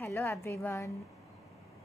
Hello everyone.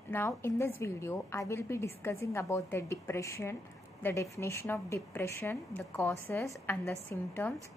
Now in this video I will be discussing about the depression, the definition of depression, the causes and the symptoms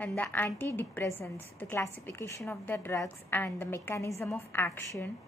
and the antidepressants, the classification of the drugs and the mechanism of action.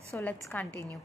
So let's continue.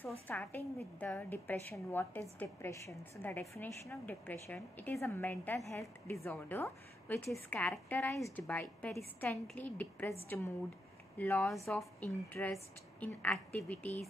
So starting with the depression, what is depression? So the definition of depression, it is a mental health disorder which is characterized by persistently depressed mood, loss of interest in activities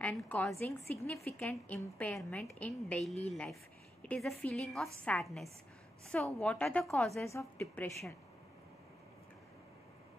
and causing significant impairment in daily life. It is a feeling of sadness. So what are the causes of depression?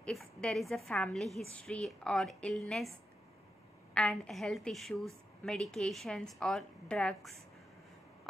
If there is a family history or illness and health issues, medications or drugs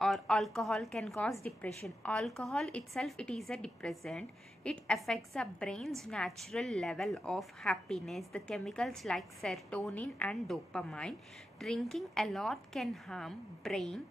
or alcohol can cause depression. Alcohol itself it is a depressant. It affects the brain's natural level of happiness, the chemicals like serotonin and dopamine. Drinking a lot can harm brain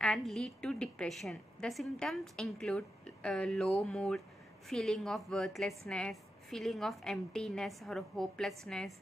and lead to depression. The symptoms include uh, low mood, feeling of worthlessness, feeling of emptiness or hopelessness,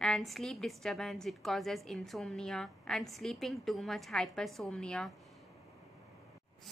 and sleep disturbance it causes insomnia and sleeping too much hypersomnia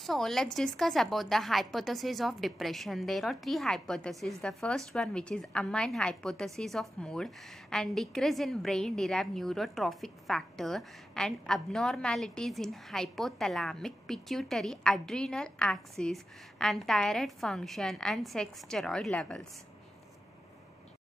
so let's discuss about the hypothesis of depression. There are three hypotheses. The first one which is amine hypothesis of mood and decrease in brain derived neurotrophic factor and abnormalities in hypothalamic pituitary adrenal axis and thyroid function and sex steroid levels.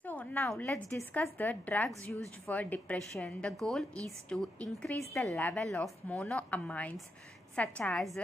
So now let's discuss the drugs used for depression. The goal is to increase the level of monoamines such as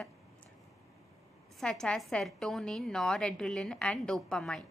such as serotonin, noradrenaline and dopamine.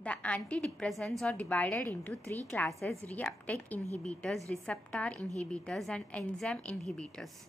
The antidepressants are divided into three classes reuptake inhibitors, receptor inhibitors and enzyme inhibitors.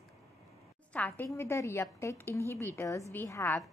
Starting with the reuptake inhibitors, we have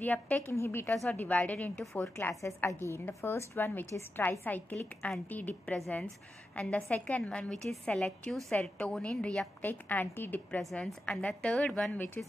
reuptake inhibitors are divided into four classes again. The first one which is tricyclic antidepressants and the second one which is selective serotonin reuptake antidepressants and the third one which is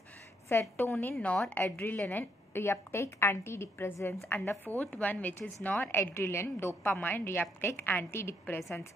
serotonin noradrenaline reuptake antidepressants and the fourth one which is noradrenaline dopamine reuptake antidepressants.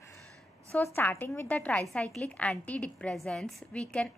So starting with the tricyclic antidepressants we can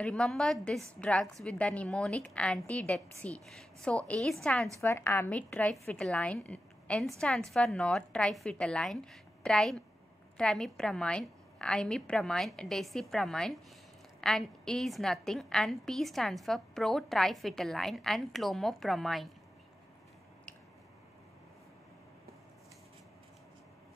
remember these drugs with the mnemonic antidepsy so a stands for amitriptyline n stands for nortriptyline tri trimipramine imipramine desipramine and e is nothing and p stands for protriptyline and clomipramine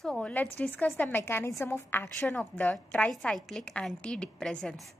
So let's discuss the mechanism of action of the tricyclic antidepressants.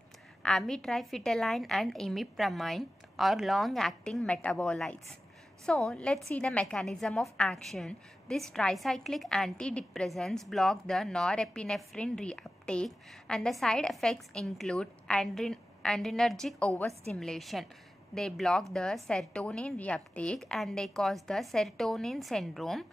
Amitriptyline and imipramine are long-acting metabolites. So let's see the mechanism of action. These tricyclic antidepressants block the norepinephrine reuptake and the side effects include adrenergic overstimulation. They block the serotonin reuptake and they cause the serotonin syndrome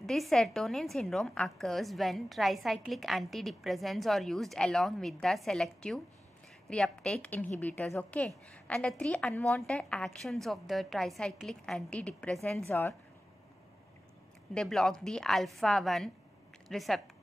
this serotonin syndrome occurs when tricyclic antidepressants are used along with the selective reuptake inhibitors okay? And the three unwanted actions of the tricyclic antidepressants are they block the alpha 1 receptor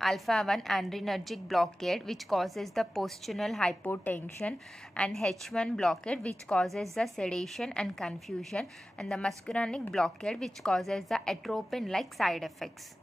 alpha 1 adrenergic blockade which causes the postural hypotension and H1 blockade which causes the sedation and confusion and the muscarinic blockade which causes the atropine like side effects.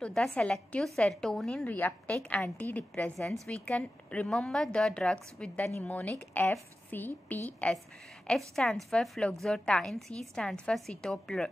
To the selective serotonin reuptake antidepressants we can remember the drugs with the mnemonic FCPS. F stands for fluoxetine, C stands for citalopram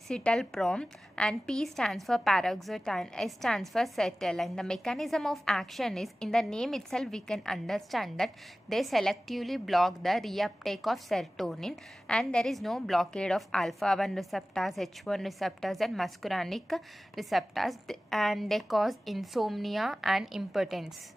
citalopram and P stands for paroxetine, S stands for sertraline. The mechanism of action is in the name itself we can understand that they selectively block the reuptake of serotonin and there is no blockade of alpha 1 receptors, H1 receptors and muscarinic receptors and they cause insomnia and impotence.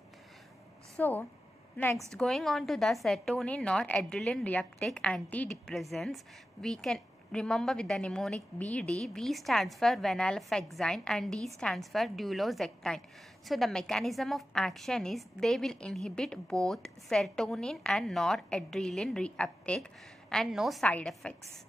So Next, going on to the serotonin noradrenaline reuptake antidepressants, we can remember with the mnemonic BD, V stands for venlafaxine and D stands for duloxetine. So the mechanism of action is they will inhibit both serotonin and noradrenaline reuptake and no side effects.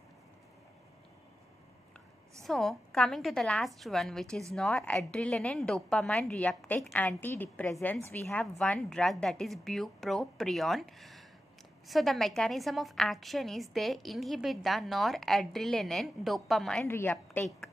So, coming to the last one, which is noradrenaline dopamine reuptake antidepressants, we have one drug that is bupropion. So, the mechanism of action is they inhibit the noradrenaline dopamine reuptake.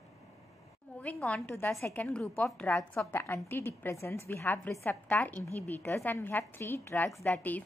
Moving on to the second group of drugs of the antidepressants, we have receptor inhibitors and we have three drugs that is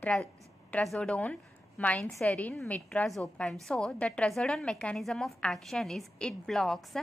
tra- trazodone, mianserin, mirtazapine. So, the trazodone mechanism of action is it blocks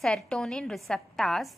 serotonin receptors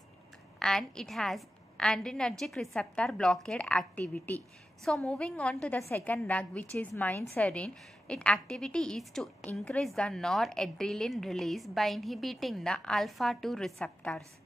and it has adrenergic receptor blockade activity. So, moving on to the second drug which is mianserin, its activity is to increase the noradrenaline release by inhibiting the alpha 2 receptors.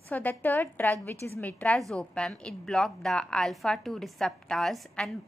So the third drug which is mirtazapine it blocks the alpha 2 receptors and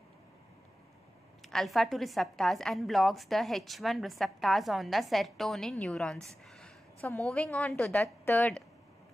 alpha 2 receptors and blocks the H1 receptors on the serotonin neurons. So moving on to the third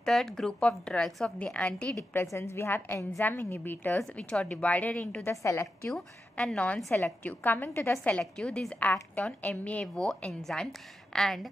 third group of drugs of the antidepressants we have enzyme inhibitors which are divided into the selective and non-selective. Coming to the selective these act on MAO enzyme and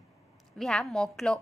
we have moclo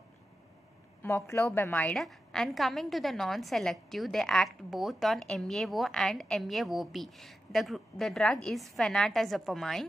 moclobemide and coming to the non-selective they act both on MAO and MAOB the, the drug is phenatazepamine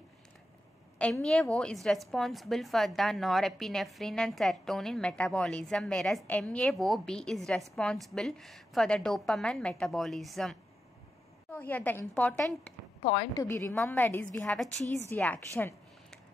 MAO is responsible for the norepinephrine and serotonin metabolism whereas MAOB is responsible for the dopamine metabolism. So here the important point to be remembered is we have a cheese reaction.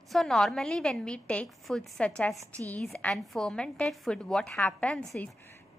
So normally when we take foods such as cheese and fermented food what happens is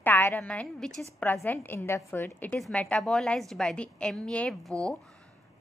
tyramine which is present in the food it is metabolized by the MAO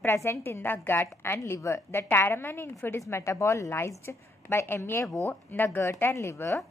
present in the gut and liver. The tyramine in food is metabolized by MAO in the gut and liver.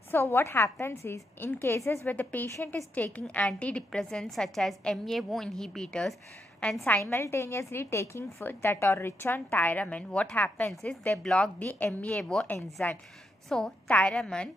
So what happens is in cases where the patient is taking antidepressants such as MAO inhibitors and simultaneously taking food that are rich on tyramine, what happens is they block the MAO enzyme. So tyramine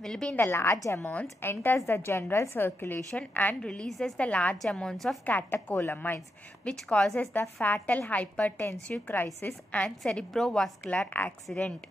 will be in the large amounts, enters the general circulation and releases the large amounts of catecholamines which causes the fatal hypertensive crisis and cerebrovascular accident.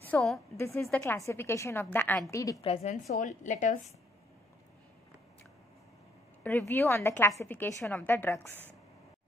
So, this is the classification of the antidepressants. So, let us review on the classification of the drugs.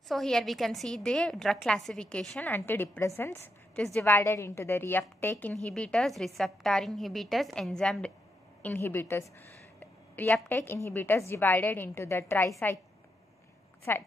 So, here we can see the drug classification antidepressants. It is divided into the reuptake inhibitors, receptor inhibitors, enzyme inhibitors. Reuptake inhibitors divided into the tricyc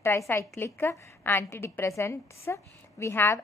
tricyclic antidepressants. We have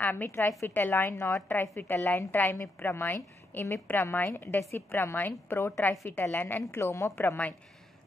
amitriptyline, nortriptyline, trimipramine, imipramine, desipramine, protriptyline and clomipramine.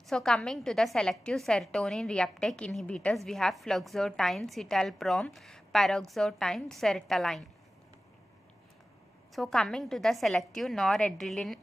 So coming to the selective serotonin reuptake inhibitors, we have fluoxetine, citalopram, paroxetine, sertraline. So coming to the selective noradrenaline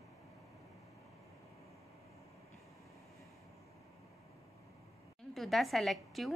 to the selective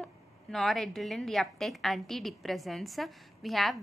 noradrenaline reuptake antidepressants, we have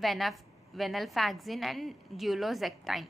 venlafaxine and duloxetine.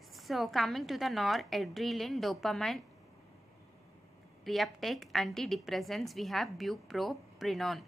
So coming to the noradrenaline dopamine reuptake antidepressants, we have bupropion.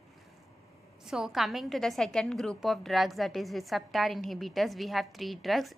So coming to the second group of drugs that is receptor inhibitors, we have three drugs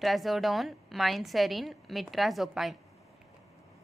trazodone, mianserin, mirtazapine.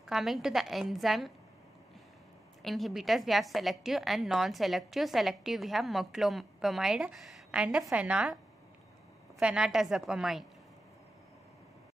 Coming to the enzyme inhibitors, we have selective and non-selective. Selective we have moclobemide and phena, phenatazepamine.